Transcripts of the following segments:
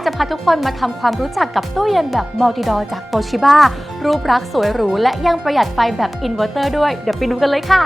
ากจะพาทุกคนมาทำความรู้จักกับตู้เย็นแบบมัลติดอจากโตชิบ a รูปลักษณ์สวยหรูและยังประหยัดไฟแบบอินเวอร์เตอร์ด้วย เดี๋ยวไปดูกันเลยค่ะ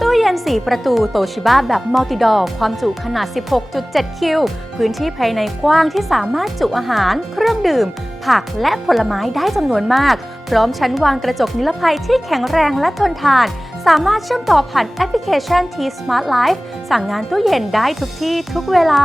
ตู้เย็น 4 ประตูโตชิบ a แบบมัลติดอความจุขนาด 16.7 คิว พื้นที่ภายในกว้างที่สามารถจุอาหาร เครื่องดื่ม ผักและผลไม้ได้จำนวนมาก พร้อมชั้นวางกระจกนิรภัยที่แข็งแรงและทนทาน สามารถเชื่อมต่อผ่านแอปพลิเคชัน T Smart Life สั่งงานตู้เย็นได้ทุกที่ทุกเวลา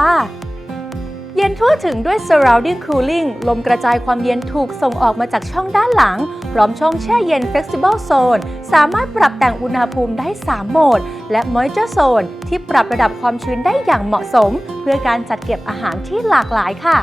เย็นทั่วถึงด้วย surrounding cooling ลมกระจายความเย็นถูกส่งออกมาจากช่องด้านหลัง พร้อมช่องแช่เย็น flexible zone สามารถปรับแต่งอุณหภูมิได้ 3 โหมด และ moisture zone ที่ปรับระดับความชื้นได้อย่างเหมาะสม เพื่อการจัดเก็บอาหารที่หลากหลายค่ะ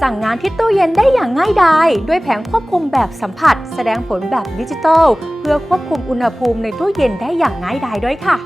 สั่งงานที่ตู้เย็นได้อย่างง่ายดาย ด้วยแผงควบคุมแบบสัมผัส แสดงผลแบบดิจิตอลเพื่อควบคุมอุณหภูมิในตู้เย็นได้อย่างง่ายดายด้วยค่ะ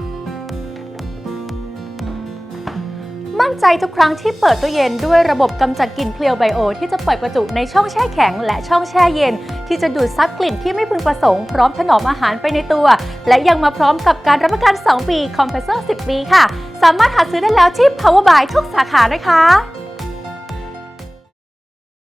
มั่นใจทุกครั้งที่เปิดตู้เย็นด้วยระบบกำจัดกลิ่นเพลียวไบโอที่จะปล่อยประจุในช่องแช่แข็ง และช่องแช่เย็น ที่จะดูดซับกลิ่นที่ไม่พึงประสงค์พร้อมถนอมอาหารไปในตัว และยังมาพร้อมกับการรับประกัน 2 ปีคอมเพรสเซอร์ 10 ปีค่ะ สามารถหาซื้อได้แล้วที่ Power Buy ทุกสาขานะคะ